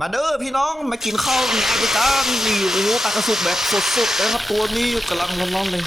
มาเด้อพี่น้องมากินข้าวงานไปกันนี่โอ้โหปลากระสุกแบบสดๆเลยครับตัวนี้กำลังร้อนๆเลย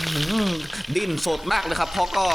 ดิ้นสดมากเลยครับเพราะก็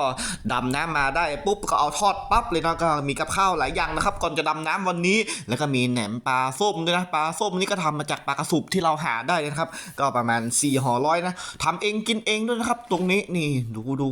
ดำน้ำมาได้ปุ๊บก็เอาทอดปั๊บเลยนะก็มีกับข้าวหลายอย่างนะครับ ก่อนจะดำน้ำวันนี้ แล้วก็มีแหนมปลาส้มด้วยนะปลาส้มนี่ก็ทำมาจากปลากระสุกที่เราหาได้นะครับ ก็ประมาณ4ห่อร้อยนะทำเองกินเองด้วยนะครับ ตรงนี้นี่ดูดู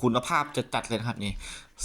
คุณภาพจะจัดเลยครับนี่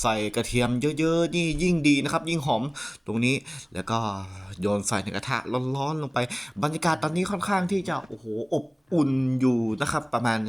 ใส่กระเทียมเยอะๆนี่ยิ่งดีนะครับ ยิ่งหอมตรงนี้แล้วก็โยนใส่ในกระทะร้อนๆลงไป บรรยากาศตอนนี้ค่อนข้างที่จะโอ้โหอบอุ่นอยู่นะครับประมาณ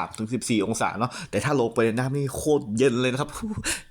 13-14 องศาเนาะแต่ถ้าลงไปในน้ำนี่โคตรเย็นเลยนะครับ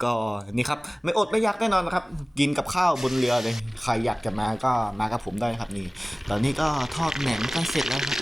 ก็นี่ครับ ไม่อดไม่ยากแน่นอนนะครับ กินกับข้าวบนเรือเลย ใครอยากจะมาก็มากับผมได้ครับนี่ ตอนนี้ก็ทอดแหนมใกล้เสร็จแล้วครับ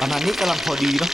ประมาณนี้กำลังพอดีเนาะ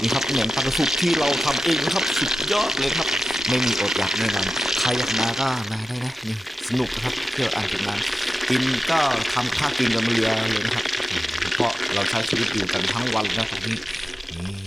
นี่ครับแหนมปลากระสุกที่เราทำเองนะครับสุดยอดเลยครับ ไม่มีอดอยากแน่นอนใครอยากมาก็มาได้นะนี่สนุกนะครับเที่ยวอ่างเก็บน้ำกินก็ทำค่ากินกันบเรือเลยนะครับเพราะเราใช้ชีวิตอยู่กันทั้งวันนะตรงนี้นี่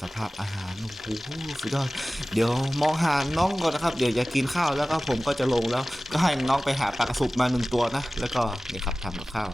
สภาพอาหารโอ้โหสุดยอดเดี๋ยวมองหาน้องก่อนนะครับ เดี๋ยวจะกินข้าวแล้วก็ผมก็จะลงแล้ว ก็ให้น้องไปหาปลากระสุกมาหนึ่งตัวนะ แล้วก็นี่ครับทำกับข้าว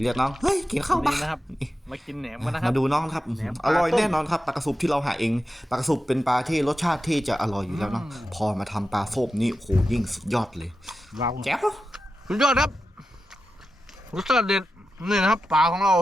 เรียกน้อง เฮ้ยกินข้าวนี่ปะนะครับ มากินแหนมกันนะครับ มาดูน้องครับแหนมปอลาร่อยต้มแน่นอนครับปลากระสุบที่เราหาเองปลากระสุบเป็นปลาที่รสชาติที่จะอร่อยอยู่แล้วเนาะ พอมาทำปลาส้มนี่โอ้โหยิ่งสุดยอดเลยว้าวแจ๊บคุณยอดครับรสชาติเด็ดนี่นะครับปลาของเรา